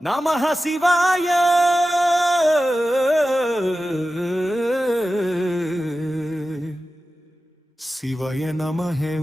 நமः சிவாய சிவய நமஹே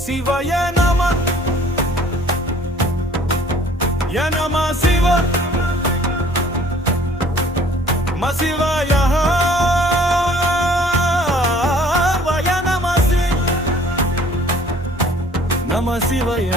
சிவய நம ய நம சிவ மசிவாய வய சிவய?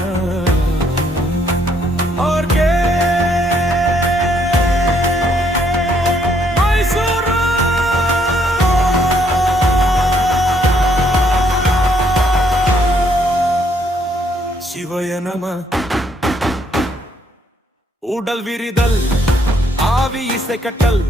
ஆர்கே உடல் விரிதல் ஆவி இசை கட்டல்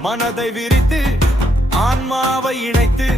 மனதை விரித்து ஆன்மாவை இணைத்து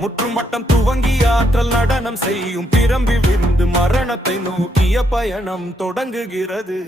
முற்றும் வட்டம் துவங்கி ஆற்றல் நடனம் செய்யும் பிரம்பி விருந்து மரணத்தை நோக்கிய பயணம் தொடங்குகிறது.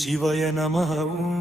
சிவய நமவும்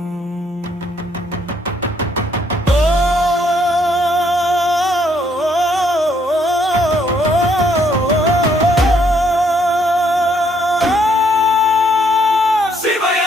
சிவய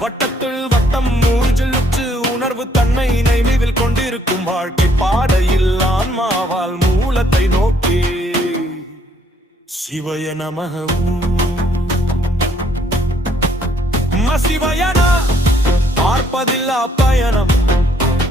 வட்டத்தில் வட்டம் மூஞ்சிலுற்று உணர்வு தன்னை நினைவில் கொண்டிருக்கும் வாழ்க்கை பாடையில் ஆன்மாவால் மூலத்தை நோக்கி. சிவய நமகவும் மசிவயன பார்ப்பதில்லா பயணம்.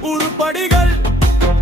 உருப்படிகள்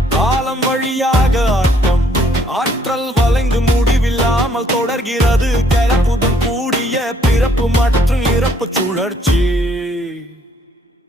காலம் வழியாக ஆட்டம். ஆற்றல் வளைந்து முடிவில்லாமல் தொடர்கிறது. பிறப்புடன் கூட பிறப்பு மற்றும் இறப்பு சுழற்சி.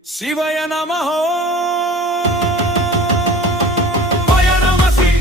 சிவய நமஹோ. பயணமசி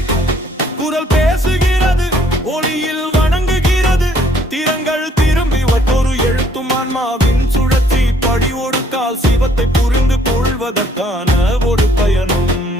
குரல் பேசுகிறது ஒளியில் வணங்குகிறது. திறங்கள் திரும்பி ஒரு எழுத்தும் ஆன்மாவின் சுழற்சி. படி ஒரு கால் சிவத்தை புரிந்து கொள்வதற்கான ஒரு பயணம்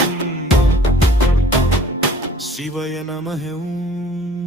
சிவய நமஹம்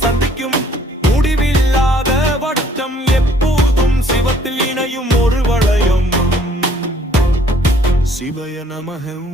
சந்திக்கும். முடிவில்லாத வட்டம் எப்போதும் சிவத்தில் இணையும் ஒரு வளையம். சிவய நமகம்.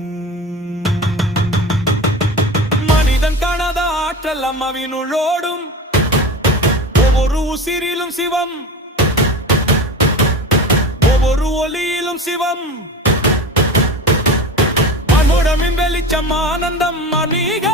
மனிதன் கனத ஆற்றல் அம்மாவினுள்ளோடும் ஒவ்வொரு உசிரிலும் சிவம். ஒவ்வொரு ஒலியிலும் சிவம். மண்முடமின் வெளிச்சம் ஆனந்தம் அநீக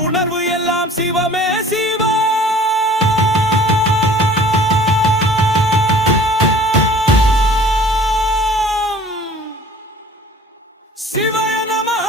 உணர்வு எல்லாம் சிவமே சிவம் சிவய நமஹ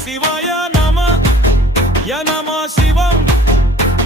சிவாய நம ய நம சிவம்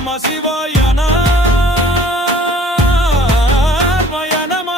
ம சிவாய மய நம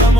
நம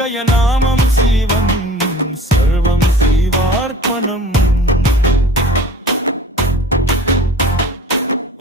நிச்சய நாமம் சிவம் சர்வம் சிவார்ப்பணம்.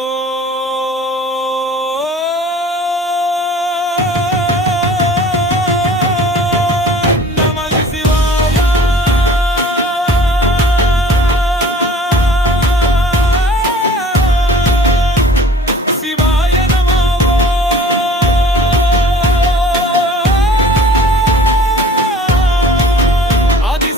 ஓ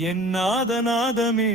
என் நாதநாதமே.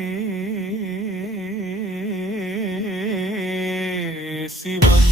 சிவன்.